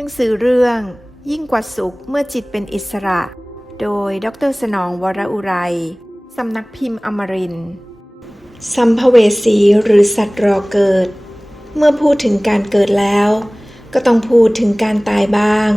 ังสือเรื่องยิ่งกว่าสุขเมื่อจิตเป็นอิสระ โดยดรสนองวรอุไร สำนักพิมพ์อมรินสัมภเวสีหรือสัตว์รอเกิด เมื่อพูดถึงการเกิดแล้ว ก็ต้องพูดถึงการตายบ้าง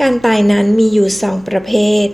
การตายนั้นมีอยู่สองประเภท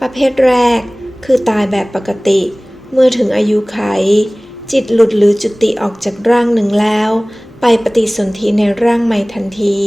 ประเภทแรกคือตายแบบปกติ เมื่อถึงอายุไข จิตหลุดหรือจุติออกจากร่างหนึ่งแล้ว ไปปฏิสนธิในร่างใหม่ทันที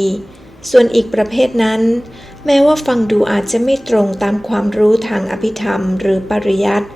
ส่วนอีกประเภทนั้น แม้ว่าฟังดูอาจจะไม่ตรงตามความรู้ทางอภิธรรมหรือปริยัติ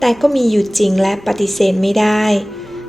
แต่ก็มีอยู่จริงและปฏิเสธไม่ได้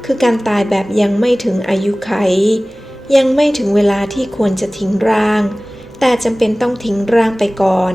คือการตายแบบยังไม่ถึงอายุไข ยังไม่ถึงเวลาที่ควรจะทิ้งร่าง แต่จำเป็นต้องทิ้งร่างไปก่อน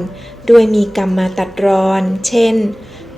ด้วยมีกรรมมาตัดรอน เช่น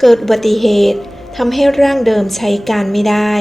เกิดอุบัติเหตุทำให้ร่างเดิมใช้การไม่ได้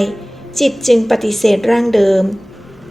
จิตจึงปฏิเสธร่างเดิม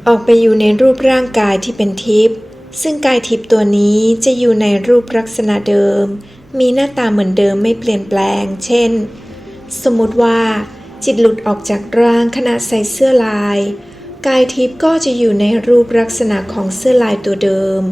ออกไปอยู่ในรูปร่างกายที่เป็นทิพย์ ซึ่งกายทิพย์ตัวนี้จะอยู่ในรูปลักษณะเดิม มีหน้าตาเหมือนเดิมไม่เปลี่ยนแปลง เช่น สมมติว่า จิตหลุดออกจากร่างขณะใส่เสื้อลาย กายทิพย์ก็จะอยู่ในรูปลักษณะของเสื้อลายตัวเดิม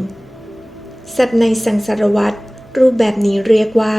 สัตว์ในสังสารวัตรรูปแบบนี้เรียกว่า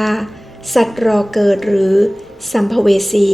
สัตว์รอเกิดหรือ สัมภเวสี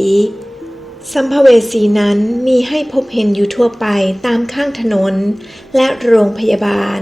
สัมภเวสีนั้นมีให้พบเห็นอยู่ทั่วไปตามข้างถนน และโรงพยาบาล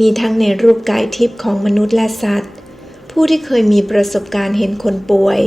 มีทั้งในรูปกายทิพย์ของมนุษย์และสัตว์ ผู้ที่เคยมีประสบการณ์เห็นคนป่วย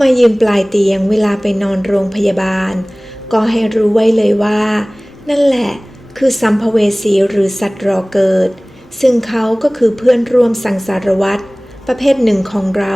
มายืนปลายเตียงเวลาไปนอนโรงพยาบาล ก็ให้รู้ไว้เลยว่า นั่นแหละคือสัมภเวสีหรือสัตว์รอเกิด ซึ่งเขาก็คือเพื่อนร่วมสังสารวัตรประเภทหนึ่งของเรา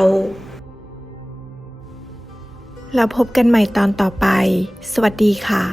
แล้วพบกันใหม่ตอนต่อไป สวัสดีค่ะ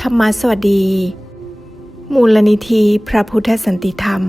ธรรมะสวัสดี มูลนิธิพระพุทธสันติธรรม